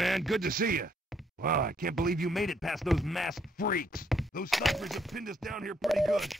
Man, good to see you. Wow, I can't believe you made it past those masked freaks. Those snipers have pinned us down here pretty good.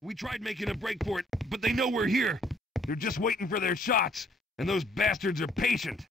We tried making a break for it, but they know we're here. They're just waiting for their shots, and those bastards are patient.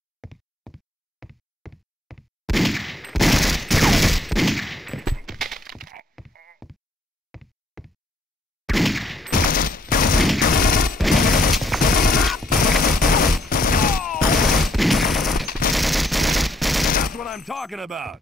That's what I'm talking about.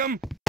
him.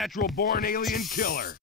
Natural born alien killer.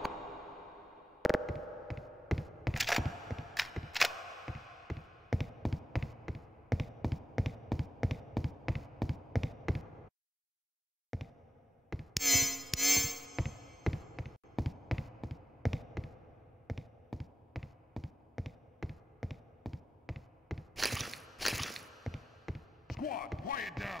Quiet down.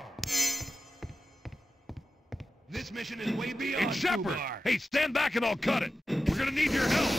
This mission is way beyond It's Shepard! Hey, stand back and I'll cut it! We're gonna need your help!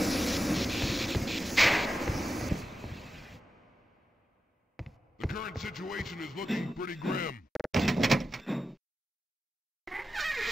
The current situation is looking pretty grim.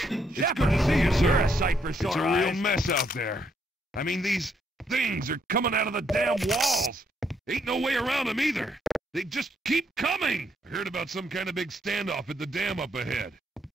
It's good to see you, sir. You're a sight for sore It's a real eyes. mess out there. I mean, these things are coming out of the damn walls. Ain't no way around them either. They just keep coming. I heard about some kind of big standoff at the dam up ahead.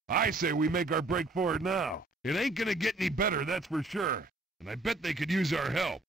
I say we make our break for it now. It ain't gonna get any better, that's for sure. And I bet they could use our help.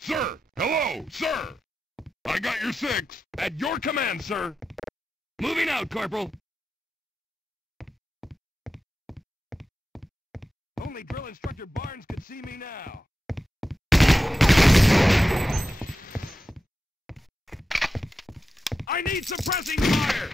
Sir! Hello, sir! I got your six. At your command, sir. Moving out, Corporal. Only drill instructor Barnes could see me now. I need suppressing fire!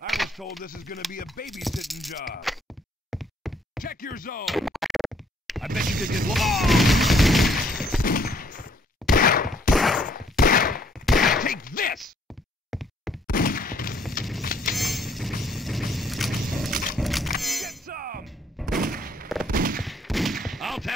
I was told this is gonna be a babysitting job. Check your zone. I bet you could get lost.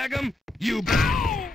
I'll him. You. Ow!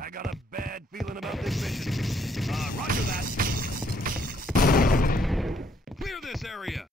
I got a bad feeling about this mission. Uh, roger that. Clear this area.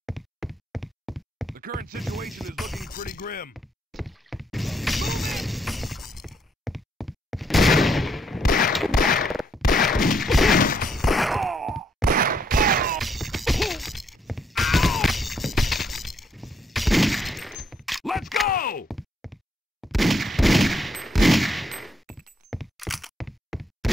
The current situation is looking pretty grim.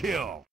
Kill.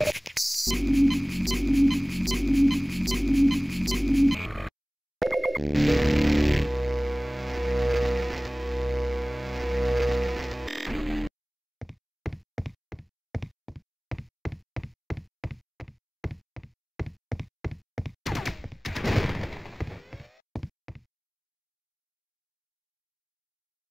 So, you